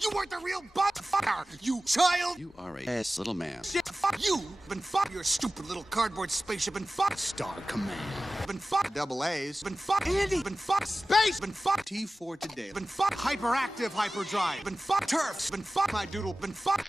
You weren't the real butt fucker. You child. You are a ass little man. Shit, fuck you. Been fuck your stupid little cardboard spaceship. Been fuck Star Command. Been fuck double A's. Been fuck Andy. Been fuck space. Been fuck T4 today. Been fuck hyperactive hyperdrive. Been fuck turfs. Been fuck my doodle. Been fuck.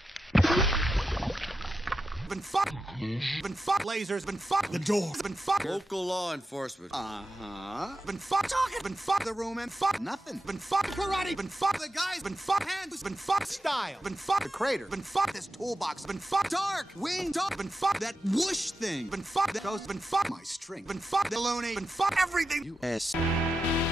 Been fuck. Been fuck lasers. Been fuck the door. Been fuck. Local law enforcement. Uh huh. Been fuck talking. Been fuck the room and fuck nothing. Been fuck karate. Been fuck the guys. Been fuck hands. Been fuck style. Been fuck the crater. Been fuck this toolbox. Been fuck dark wing dog. Been fuck that whoosh thing. Been fuck that ghost. Been fuck my string. Been fuck the loony. Been fuck everything. You ass.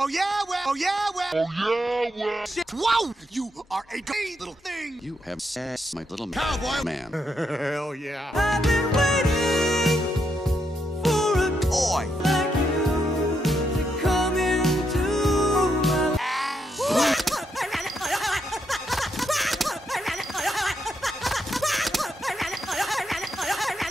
Oh yeah, well. Oh yeah, well. Oh yeah, well. Shit. Whoa! You are a gay little thing. You have ass, my little Cowboy. man. Hell yeah.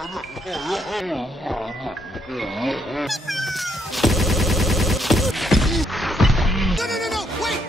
No, no, no. Wait.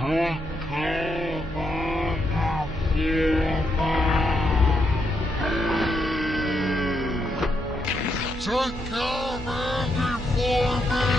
Whoa, whoa, whoa, whoa, whoa, whoa, whoa.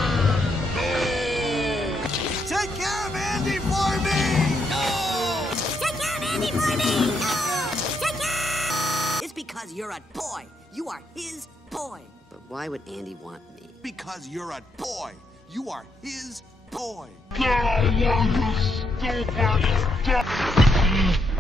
Take care of Andy for me. Take care of Andy for me! No! Take care! It's because you're a boy. You are his boy. But why would Andy want me? Because you're a boy. You are his boy.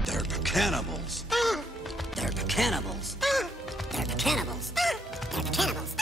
They're cannibals. They're cannibals. They're the cannibals. They're cannibals.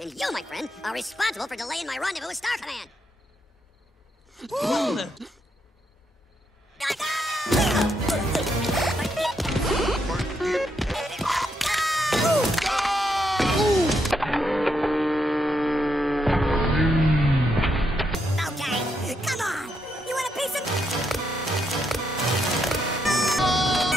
And you, my friend, are responsible for delaying my rendezvous with Star Command.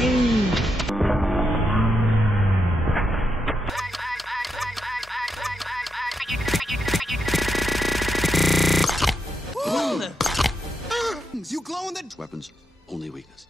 You glow in the... Weapons, only weakness.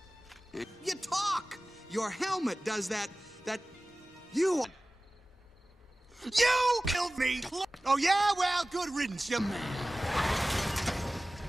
You talk. Your helmet does that... That... You... You killed me. Oh, yeah? Well, good riddance, you man.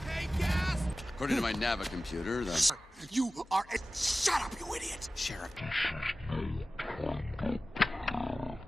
Hey, gas. According to my Nava computer, the you are a... Shut up, you idiot! Sheriff. This is no time to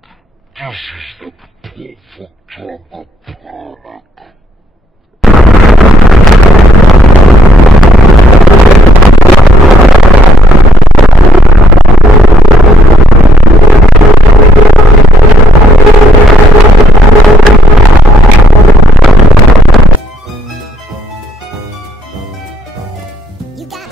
This is the perfect time